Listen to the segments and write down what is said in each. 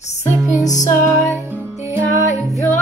Slip inside the eye of your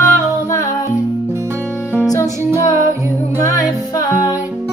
mind Don't you know you might find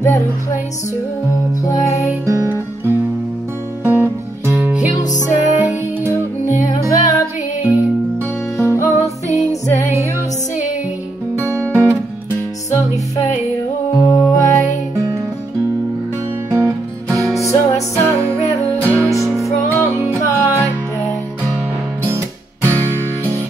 Better place to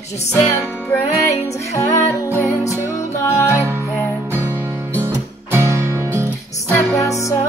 She sent the brains I had into my head. Step outside.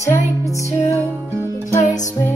Take me to the place where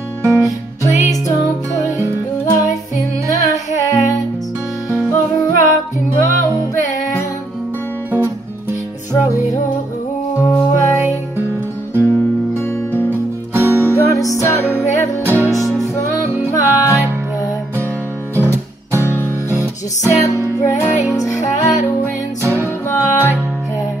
Just said the rains had wind to my hair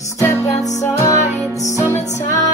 Step outside the summertime.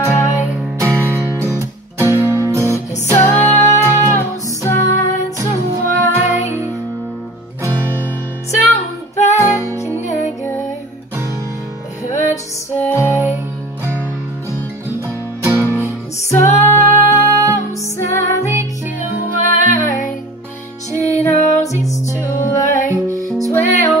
swear